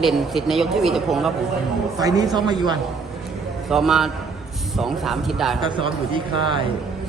เด่นสิทธิ์นายกทวีตะพงศ์ครับผมไฟล์นี้ซ้อมมากี่วันต่อมาสองสามทิศได้คก็รับซ้อมอยู่ที่ค่าย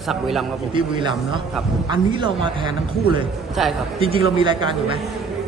สักบุรีรัมย์ครับผมที่บุรีรัมย์เนาะครับอันนี้เรามาแทนทั้งคู่เลย ใช่ครับจริง ๆ เรามีรายการอยู่ไหม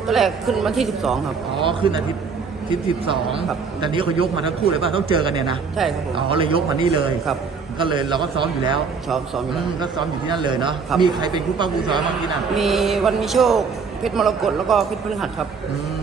ตอนแรกขึ้นวันที่ 12 ครับ อ๋อขึ้นอาทิตย์ที่สิบสองครับ แต่นี้เขายกมาทั้งคู่เลยป่ะต้องเจอกันเนี่ยนะใช่ครับผมอ๋อเลยยกมานี่เลยครับก็เลยเราก็ซ้อมอยู่แล้วชอบซ้อมอยู่อืแล้ว มก็ซ้อมอยู่ที่นั่นเลยเนาะครับ มีใครเป็นคู่ป้าคู่ซ้อมบ้างที่นั่นมีวันมีโชคเพชรมรกตแล้วก็เพชรพฤหัสครับ อืม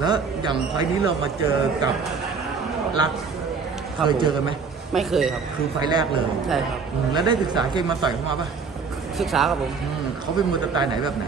แล้วอย่างไฟล์นี้เรามาเจอกับรักครับเคยเจอกันไหมไม่เคยครับ คือไฟล์แรกเลยใช่ครับอืมแล้วได้ศึกษาเกมมาต่อยเข้ามาป่ะศึกษาครับผมอืมเขาเป็นมวยสไตล์ไหนแบบไหน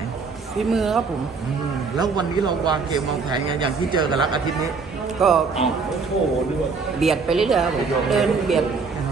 ฝีมือครับผม อืมแล้ววันนี้เราวางเกมวางแผนไงอย่างที่เจอกับรักอาทิตย์นี้ ก็เบียดไปเรื่อยๆครับผมเดินเบียด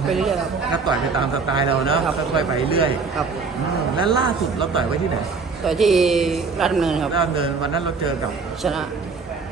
ไปเรื่อยๆครับ ก็ต่อยไปตามสไตล์เราเนอะครับ ค่อยๆไปเรื่อยครับอืมและล่าสุดเราต่อยไว้ที่ไหนต่อยที่ราชดำเนินครับ ด้านเดินวันนั้นเราเจอกับชนะ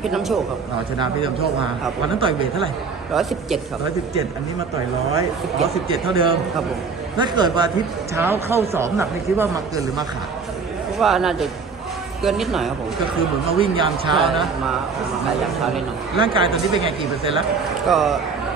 เพชรน้ำโชคครับ เราชนะพี่จำโชคมาครับ วันนั้นต่อยเวทเท่าไหร่ร้อยสิบเจ็ดครับ ร้อยสิบเจ็ดอันนี้มาต่อยร้อยร้อยสิบเจ็ดเท่าเดิมครับผมถ้าเกิดวันอาทิตย์เช้าเข้าสอบหนักนี่คิดว่ามาเกินหรือมาขาดเพราะว่าน่าจะเกินนิดหน่อยครับผมก็คือเหมือนมาวิ่งยามเช้านะ มามาขายอย่างเช้านิดหน่อยร่างกายตอนนี้เป็นไงกี่เปอร์เซ็นต์แล้วก็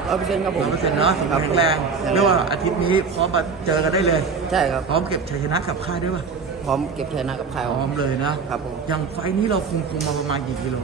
ร้อยเปอร์เซ็นต์ครับผมร้อยเปอร์เซ็นต์เนาะสมบูรณ์แข็งแรงครับเรียกว่าอาทิตย์นี้พร้อมมาเจอกันได้เลย ใช่ครับ พร้อมเก็บชัยชนะกลับค่ายด้วยป่ะพร้อมเก็บชัยชนะกับใครพร้อมเลยนะ ครับผม อย่างไฟล์นี้เราคุมคุมมาประมาณกี่กิโล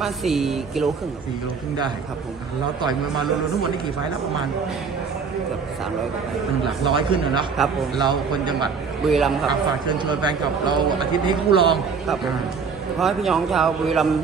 มาสี่กิโลครึ่งครับ สี่กิโลครึ่งได้ครับผม เราต่อยมวยมารวมๆทั้งหมดนี่กี่ไฟล์แล้วประมาณเกือบสามร้อยกว่าไปหนึ่งหลักร้อยขึ้นนะเนาะครับผม เราคนจังหวัดบุรีรัมย์ครับ อะฝากเชิญชวนแฟนคลับเราอาทิตย์นี้คู่รองครับผมขอให้พี่น้องชาวบุรีรัมย์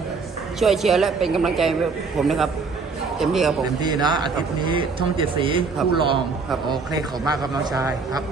ช่วยเชียร์และเป็นกำลังใจให้ผมนะครับ เต็มที่ครับผม เต็มที่นะอาทิตย์นี้ช่องเจ็ดสีครับคู่รองครับ โอเคขอบคุณมากครับน้องชายครับ